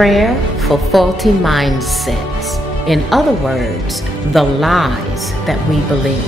prayer for faulty mindsets. In other words, the lies that we believe.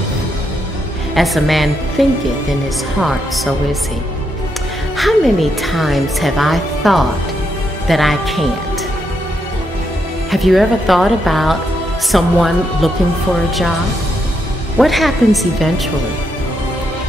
As a man thinketh in his heart, so is he. How many times have I thought that I can't? Have you ever thought about someone looking for a job? What happens eventually?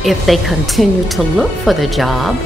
If they continue to look for the job,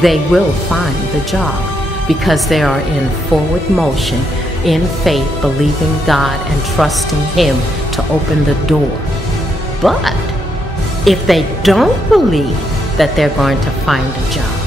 they will find the job because they are in forward motion, in faith, believing God and trusting Him to open the door. But if they don't believe that they're going to find a job,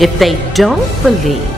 if they don't believe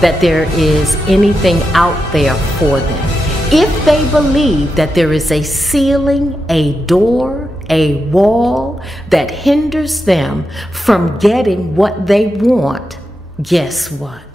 that there is anything out there for them, if they believe that there is a ceiling, a door, a wall that hinders them from getting what they want, guess what?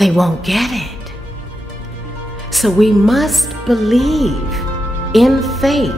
They won't get it. So we must believe in faith,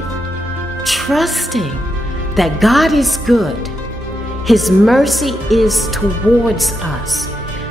trusting that God is good, His mercy is towards us,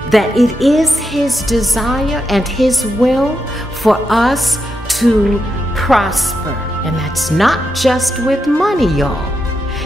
that it is His desire and His will for us to prosper. And that's not just with money, y'all.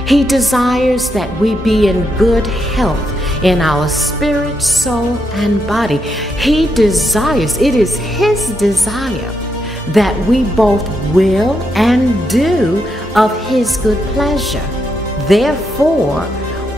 He desires that we be in good health in our spirit, soul, and body. He desires, it is His desire that we both will and do of His good pleasure. Therefore,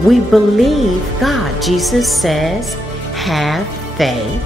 we believe God. Jesus says, have faith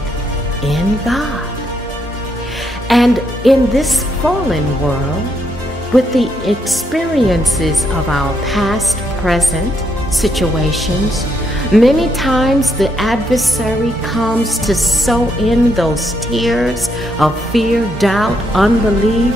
in God. And in this fallen world, with the experiences of our past, present situations, many times the adversary comes to sow in those tears of fear, doubt, unbelief,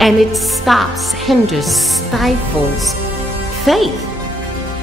and it stops, hinders, stifles faith.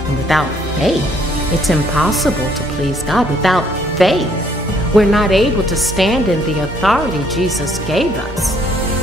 And without faith, it's impossible to please God. Without faith, we're not able to stand in the authority Jesus gave us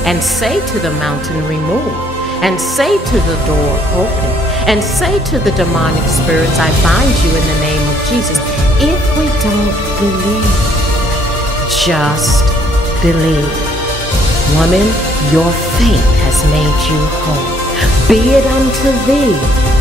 and say to the mountain, remove, and say to the door, open, and say to the demonic spirits, I bind you in the name of Jesus. If we don't believe, just believe. Woman, your faith has made you whole. Be it unto thee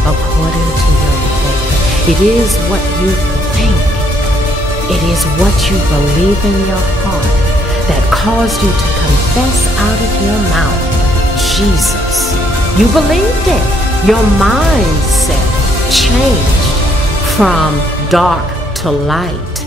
according to your faith. It is what you think it is what you believe in your heart that caused you to confess out of your mouth Jesus. You believed it. Your mindset changed from dark to light,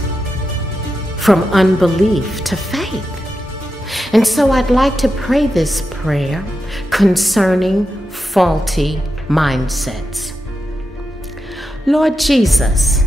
from unbelief to faith. And so I'd like to pray this prayer concerning faulty mindsets. Lord Jesus,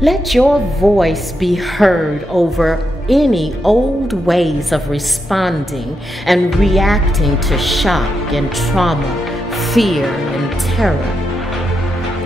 let your voice be heard over any old ways of responding and reacting to shock and trauma, fear and terror,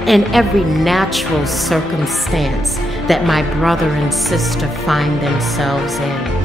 and every natural circumstance that my brother and sister find themselves in.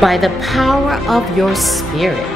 By the power of your Spirit,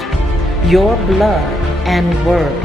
your blood and word,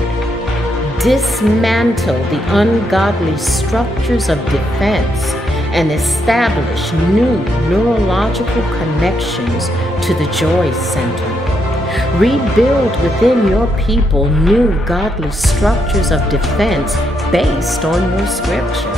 dismantle the ungodly structures of defense and establish new neurological connections to the joy center. Rebuild within your people new godly structures of defense based on your scripture.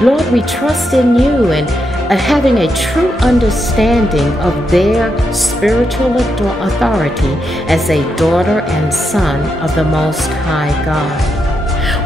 Lord, we trust in you and uh, having a true understanding of their spiritual authority as a daughter and son of the Most High God.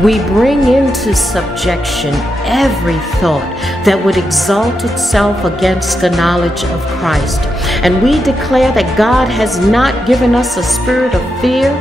We bring into subjection every thought that would exalt itself against the knowledge of Christ. And we declare that God has not given us a spirit of fear,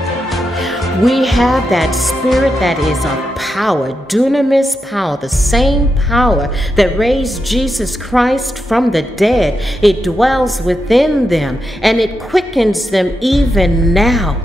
we have that spirit that is of power, dunamis power, the same power that raised Jesus Christ from the dead. It dwells within them and it quickens them even now.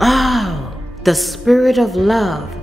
Oh, the spirit of love,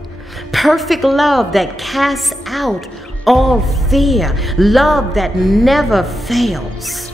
perfect love that casts out all fear, love that never fails,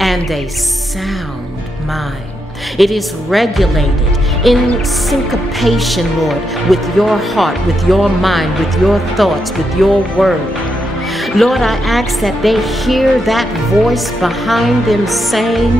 and a sound mind. It is regulated in syncopation, Lord, with your heart, with your mind, with your thoughts, with your word. Lord, I ask that they hear that voice behind them saying,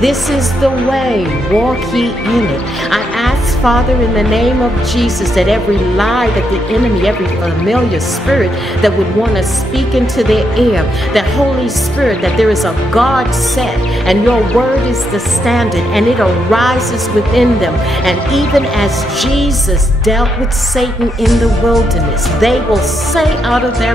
This is the way, walk ye in it. I ask, Father, in the name of Jesus, that every lie that the enemy, every familiar spirit that would want to speak into their ear, that Holy Spirit, that there is a God set and your word is the standard and it arises within them. And even as Jesus dealt with Satan in the wilderness, they will say out of their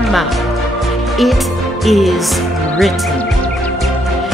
mouth, It is written.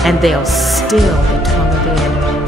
And they'll still the tongue of the enemy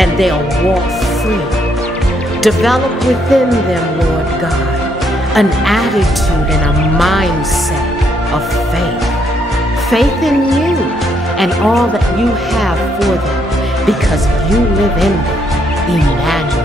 and they'll walk free. Develop within them, Lord God, an attitude and a mindset of faith. Faith in you and all that you have for them because you live in them, Emmanuel.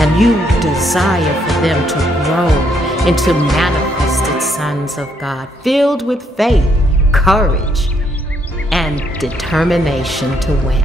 And you desire for them to grow into manifested sons of God, filled with faith, courage, and determination to win.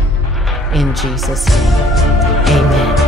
In Jesus' name, amen.